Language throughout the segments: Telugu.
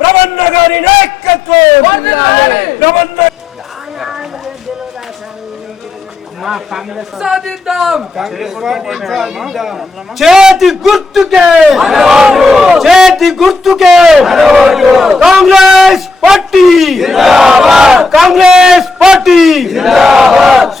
ప్రబంధ గారి నాయకత్వం! ప్రబంధ సాధిద్దాం! చేతి గుర్తుకే! చేతి గుర్తుకే! కాంగ్రెస్ పార్టీ! కాంగ్రెస్ పార్టీ!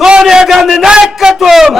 సోనియా గాంధీ నాయకత్వం!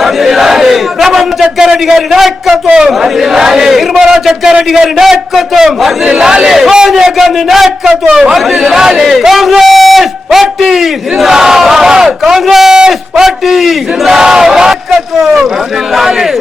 ప్రబంధ జగ్గారెడ్డి గారి నాయకత్వం! జగ్గారెడ్డి గారి నాయకత్వం. సోనియా గాంధీ నాయకత్వం. కాంగ్రెస్ పార్టీ. కాంగ్రెస్ పార్టీ. నాయకత్వం.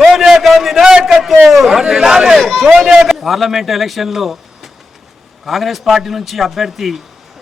సోనియా గాంధీ నాయకత్వం. పార్లమెంట్ ఎలక్షన్లో కాంగ్రెస్ పార్టీ నుంచి అభ్యర్థి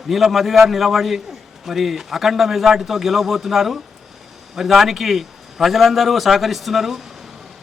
నీల మధు గారు నిలబడి మరి అఖండ మెజార్టీతో గెలవబోతున్నారు. మరి దానికి ప్రజలందరూ సహకరిస్తున్నారు.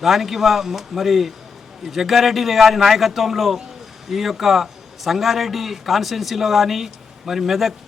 దానికి మరి ఈ జగ్గారెడ్డి గారి నాయకత్వంలో ఈ యొక్క సంగారెడ్డి కాన్స్టిట్యున్సీలో కానీ మరి మెదక్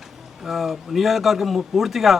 నియోజకవర్గం పూర్తిగా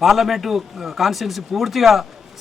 పార్లమెంటు కాన్స్టిట్యున్సీ పూర్తిగా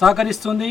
సహకరిస్తుంది.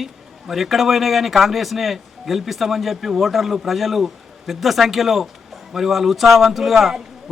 మరి ఎక్కడ పోయినా కానీ కాంగ్రెస్నే గెలిపిస్తామని చెప్పి ఓటర్లు ప్రజలు పెద్ద సంఖ్యలో మరి వాళ్ళు ఉత్సాహవంతులుగా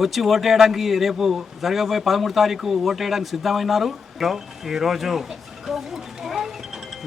వచ్చి ఓటేయడానికి రేపు జరగబోయే పదమూడు తారీఖు ఓటేయడానికి సిద్ధమైనారు. ఈరోజు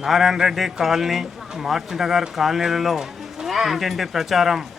నారాయణ రెడ్డి కాలనీ మార్చినగర్ కాలనీలలో ఇంటింటి ప్రచారంకు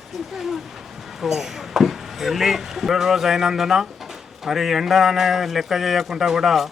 వెళ్ళి రోజు అయినందున మరి ఎండ అనే లెక్క చేయకుండా కూడా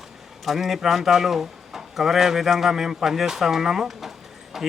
అన్ని ప్రాంతాలు కవర్ అయ్యే విధంగా మేము పనిచేస్తూ ఉన్నాము.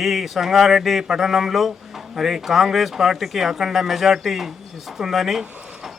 ఈ సంగారెడ్డి పట్టణంలో మరి కాంగ్రెస్ పార్టీకి అఖండ మెజార్టీ ఇస్తుందని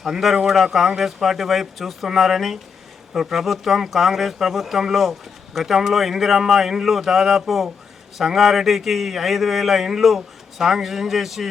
అందరూ కూడా కాంగ్రెస్ పార్టీ వైపు చూస్తున్నారని ప్రభుత్వం కాంగ్రెస్ ప్రభుత్వంలో గతంలో ఇందిరమ్మ ఇండ్లు దాదాపు సంగారెడ్డికి ఐదు వేల ఇండ్లు శాంక్షన్ చేసి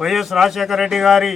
వైఎస్ రాజశేఖర రెడ్డి గారి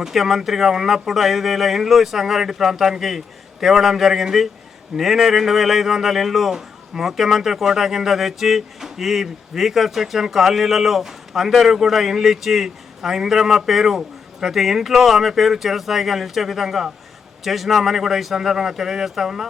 ముఖ్యమంత్రిగా ఉన్నప్పుడు ఐదు వేల ఇండ్లు ఈ సంగారెడ్డి ప్రాంతానికి తేవడం జరిగింది. నేనే రెండు వేల ఐదు వందల ఇండ్లు ముఖ్యమంత్రి కోటా కింద తెచ్చి ఈ వీకర్ సెక్షన్ కాలనీలలో అందరూ కూడా ఇండ్లు ఇచ్చి ఆ ఇంద్రమ్మ పేరు ప్రతి ఇంట్లో ఆమె పేరు చిరస్థాయిగా నిలిచే విధంగా చేసినామని కూడా ఈ సందర్భంగా తెలియజేస్తా ఉన్నా.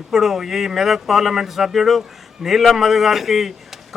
ఇప్పుడు ఈ మెదక్ పార్లమెంట్ సభ్యుడు నీలం మధు గారికి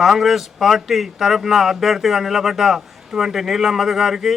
కాంగ్రెస్ పార్టీ తరపున అభ్యర్థిగా నిలబడ్డటువంటి నీలమ్మద్ గారికి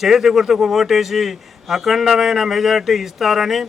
చేతి గుర్తుకు ఓటేసి అఖండమైన మెజారిటీ ఇస్తారని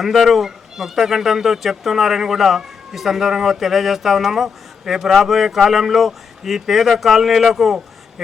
అందరూ ముక్తకంఠంతో చెప్తున్నారని కూడా ఈ సందర్భంగా తెలియజేస్తా ఉన్నాము. రేపు రాబోయే కాలంలో ఈ పేద కాలనీలకు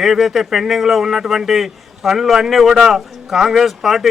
ఏవైతే పెండింగ్లో ఉన్నటువంటి పనులు అన్నీ కూడా కాంగ్రెస్ పార్టీ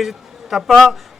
తప్ప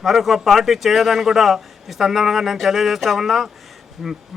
మరొక పార్టీ చేయదని కూడా ఈ సందర్భంగా నేను తెలియజేస్తా ఉన్నా.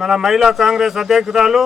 మన మహిళా కాంగ్రెస్ అధ్యక్షురాలు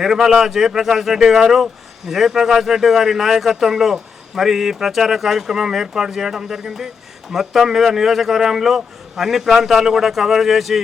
నిర్మల జయప్రకాష్ రెడ్డి గారు జయప్రకాష్ రెడ్డి గారి నాయకత్వంలో మరి ఈ ప్రచార కార్యక్రమం ఏర్పాటు చేయడం జరిగింది. మొత్తం మీద నియోజకవర్గంలో అన్ని ప్రాంతాలు కూడా కవర్ చేసి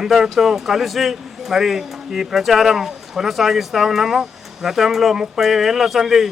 అందరితో కలిసి మరి ఈ ప్రచారం కొనసాగిస్తూ ఉన్నాము. గతంలో ముప్పై ఏళ్ళ సంది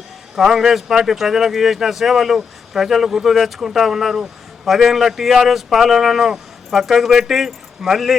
కాంగ్రెస్ పార్టీ ప్రజలకు చేసిన సేవలు ప్రజలు గుర్తు తెచ్చుకుంటూ ఉన్నారు. పదేళ్ళ టీఆర్ఎస్ పాలనను పక్కకు పెట్టి మళ్ళీ